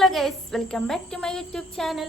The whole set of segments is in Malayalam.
Hello guys welcome back to my YouTube channel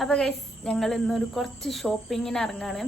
അപ്പോൾ ഗൈസ് ഞങ്ങൾ ഇന്നൊരു കുറച്ച് ഷോപ്പിങ്ങിന് ഇറങ്ങാണ്.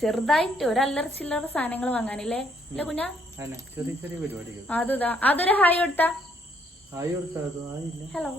ചെറുതായിട്ട് ഒരു അല്ലറ ചില്ലറ സാധനങ്ങൾ വാങ്ങാനില്ലേ? കുഞ്ഞാ? അല്ല പരിപാടികൾ. അതുതാ. അതൊരു ഹായ് കൊടുത്താ. ഹലോ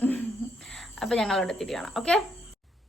അപ്പൊ ഞങ്ങളവിടെ തിരികണം ഓക്കെ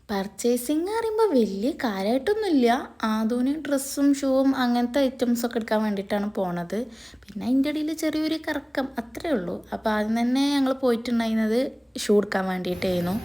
പർച്ചേസിങ് പറയുമ്പോൾ വലിയ കാര്യമായിട്ടൊന്നുമില്ല ആധുനിക ഡ്രസ്സും ഷൂവും അങ്ങനത്തെ ഐറ്റംസ് ഒക്കെ എടുക്കാൻ വേണ്ടിയിട്ടാണ് പോണത്. പിന്നെ അതിന്റെ ഇടയിൽ ചെറിയൊരു കറക്കം അത്രേ ഉള്ളൂ. അപ്പോൾ ആദ്യം തന്നെ ഞങ്ങൾ പോയിട്ടുണ്ടായിരുന്നത് ഷൂ എടുക്കാൻ വേണ്ടിയിട്ടായിരുന്നു.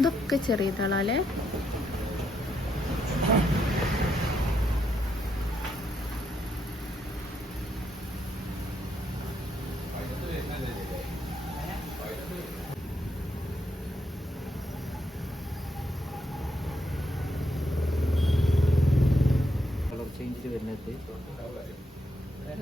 ഇതൊക്കെ ചെറിയതാളല്ലേ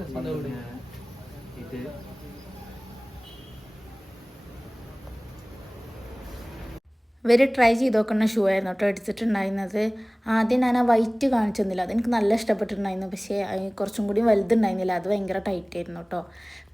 പിന്നെ ഇത് ഇവർ ട്രൈ ചെയ്ത് നോക്കുന്ന ഷൂ ആയിരുന്നു കേട്ടോ എടുത്തിട്ടുണ്ടായിരുന്നത്. ആദ്യം ഞാൻ ആ വൈറ്റ് കാണിച്ചൊന്നുമില്ല അതെനിക്ക് നല്ല ഇഷ്ടപ്പെട്ടിട്ടുണ്ടായിരുന്നു. പക്ഷേ അത് കുറച്ചും കൂടി വലുതുണ്ടായിരുന്നില്ല. അത് ഭയങ്കര ടൈറ്റ് ആയിരുന്നു കേട്ടോ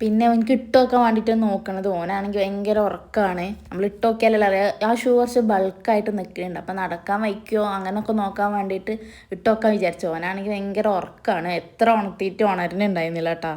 പിന്നെ എനിക്ക് ഇട്ട് നോക്കാൻ വേണ്ടിയിട്ട് നോക്കണത് ഓനാണെങ്കിൽ ഭയങ്കര ഉറക്കമാണ് നമ്മൾ ഇട്ട് നോക്കിയാലല്ലേ അറിയാം. ആ ഷൂ കുറച്ച് ബൾക്കായിട്ട് നിൽക്കുന്നുണ്ട് അപ്പം നടക്കാൻ വയ്ക്കുമോ അങ്ങനെയൊക്കെ നോക്കാൻ വേണ്ടിയിട്ട് ഇട്ട് നോക്കാൻ വിചാരിച്ചു. ഓനാണെങ്കിൽ ഭയങ്കര ഉറക്കമാണ് എത്ര ഉണർത്തിയിട്ട് ഉണരുന്നുണ്ടായിരുന്നില്ല കേട്ടോ.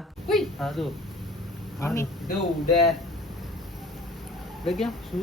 ഷൂ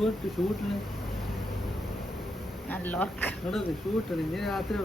നല്ല ഉറക്കം. രാത്രി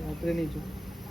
രാത്രി എണീച്ചു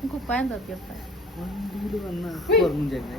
കുപ്പായം തോക്കിയപ്പോ വണ്ടിയിൽ വന്ന ഉറങ്ങും ചെന്നെ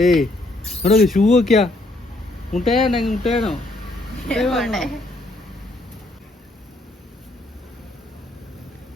ഏയ് ഇവിടെ ഷൂ ഒക്കെയാ മുട്ടയാണെങ്കിൽ മുട്ടയാണോ? മുട്ടായി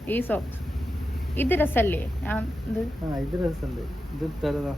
ഈ സോക്സ് ഇത് രസല്ലേ? ഇത് ആ ഇത് രസമുണ്ട് ഇത് എടുത്താലോ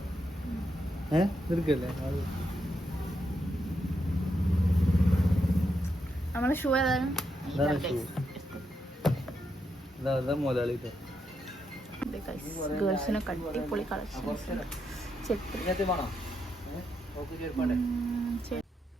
ഏ? ഇതെടുക്കല്ലേ നമ്മളെ ഷൂ ഏതാണ് ഗേൾസിനൊക്കെ അടിപൊളി കളക്ഷൻ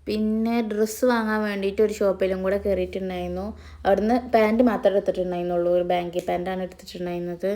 പിന്നെ ഡ്രസ്സ് വാങ്ങാൻ വേണ്ടിയിട്ട് ഒരു ഷോപ്പിലും കൂടെ കയറിയിട്ടുണ്ടായിരുന്നു അവിടുന്ന് പാന്റ് മാത്രമേ എടുത്തിട്ടുണ്ടായിരുന്നുള്ളൂ. ഒരു ബാങ്കി പാന്റാണ് എടുത്തിട്ടുണ്ടായിരുന്നത്.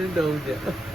ഉണ്ടാവില്ല.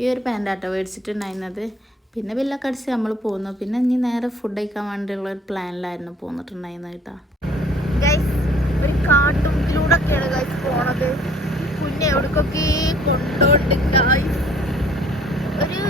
ഈ ഒരു പാന്റാട്ടോ മേടിച്ചിട്ടുണ്ടായിരുന്നത്. പിന്നെ ബില്ലൊക്കെ അടിച്ച് നമ്മൾ പോന്നു. പിന്നെ ഇനി നേരെ ഫുഡ് കഴിക്കാൻ വേണ്ടിയുള്ള ഒരു പ്ലാനിലായിരുന്നു പോന്നിട്ടുണ്ടായിരുന്നത് കേട്ടോ. ഒരു കാട്ടുമുക്കിലൂടെയൊക്കെയാണ് ഗൈസ് പോണത്. കുഞ്ഞെ എവിടേക്കൊക്കെ കൊണ്ടോണ്ട് ഒരു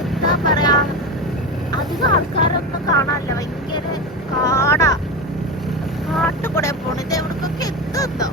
എന്താ പറയാ അധികം ആൾക്കാരൊന്നും കാണാനില്ല. ഭയങ്കര കാടാ. കാട്ടു കൂടെ പോണത്. എവിടേക്കൊക്കെ എത്തുന്നോ?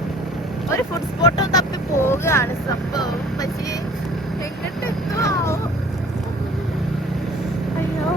ഒരു ഫുഡ് സ്പോട്ടും തപ്പി പോവുകയാണ്. സംഭവം. പക്ഷേ അയ്യോ.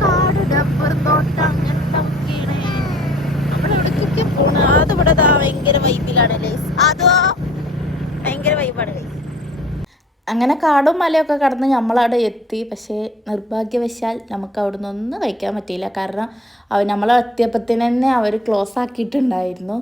കാട് ഭയങ്കര വൈബിലാണ് അതോ ഭയങ്കര വൈബാണ് ലൈസ് അങ്ങനെ കാടും മലയൊക്കെ കടന്ന് നമ്മളവിടെ എത്തി. പക്ഷേ നിർഭാഗ്യവശാൽ നമുക്ക് അവിടെ ഒന്നും കഴിക്കാൻ പറ്റിയില്ല. കാരണം അവർ നമ്മളെ എത്തിയപ്പത്തിന് തന്നെ അവർ ക്ലോസ് ആക്കിയിട്ടുണ്ടായിരുന്നു.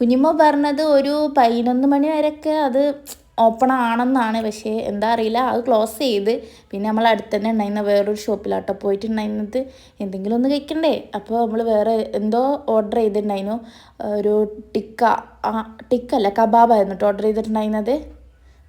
കുഞ്ഞുമ്മ പറഞ്ഞത് ഒരു പതിനൊന്ന് മണി വരെയൊക്കെ അത് ഓപ്പൺ ആണെന്നാണ്. പക്ഷേ എന്താ അറിയില്ല അത് ക്ലോസ് ചെയ്ത് പിന്നെ നമ്മൾ അടുത്ത് തന്നെ ഉണ്ടായിരുന്ന വേറൊരു ഷോപ്പിലാട്ടോ പോയിട്ടുണ്ടായിരുന്നത്. എന്തെങ്കിലും ഒന്ന് കഴിക്കണ്ടേ? അപ്പോൾ നമ്മൾ വേറെ എന്തോ ഓർഡർ ചെയ്തിട്ടുണ്ടായിരുന്നു. ഒരു ടിക്ക ടിക്കല്ല കബാബായിരുന്നു കേട്ടോ ഓർഡർ ചെയ്തിട്ടുണ്ടായിരുന്നത്.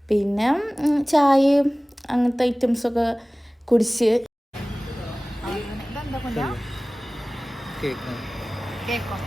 പിന്നെ ചായ ചായയും അങ്ങനത്തെ ഐറ്റംസൊക്കെ കുടിച്ച്. ഓൾഡ് കേക്കോ?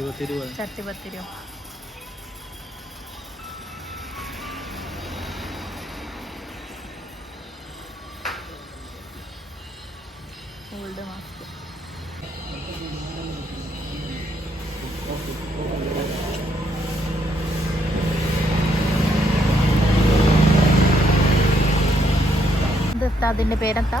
അതിന്റെ പേരെന്താ?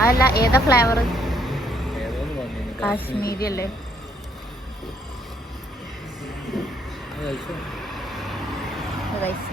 അതല്ല ഏതാ ഫ്ലേവർ കാശ്മീരി അല്ലേ?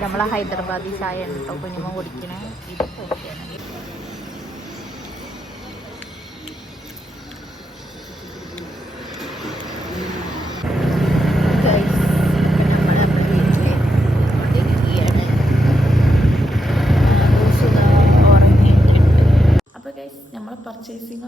നമ്മളെ ഹൈദരാബാദി ചായ ഉണ്ടോ കേട്ടോ കുഞ്ഞുമ്മ കുടിക്കണേ. ഇത്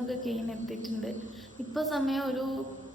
ഒക്കെ കഴിഞ്ഞ് എത്തിയിട്ടുണ്ട് ഇപ്പോൾ സമയം ഒരു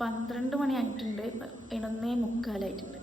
പന്ത്രണ്ട് മണി ആയിട്ടുണ്ട്. പതിനൊന്നേ മുക്കാലായിട്ടുണ്ട്.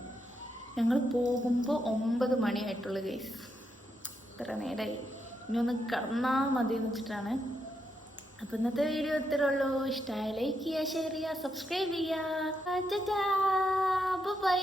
ഞങ്ങൾ പോകുമ്പോൾ ഒമ്പത് മണിയായിട്ടുള്ളു കേസ് ഇത്ര നേരമായി ഇനി ഒന്ന് കടന്നാൽ മതി എന്ന് വെച്ചിട്ടാണ്. അപ്പം ഇന്നത്തെ വീഡിയോ ഇത്രേ ഉള്ളൂ. ഇഷ്ടമായ ലൈക്ക് ചെയ്യുക ഷെയർ ചെയ്യുക സബ്സ്ക്രൈബ് ചെയ്യുക. ബൈ